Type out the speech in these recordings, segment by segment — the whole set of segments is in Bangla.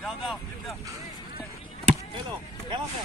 Да, да, да. Едно, няма се.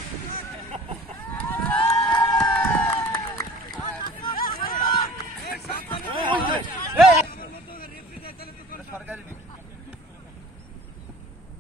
সরকারি দিকে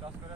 দশ করে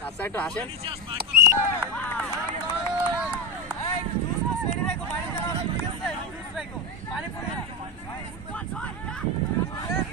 কাছে একটু আসেন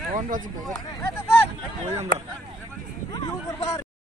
ভগবান রাজীব ভাই ওই আমরা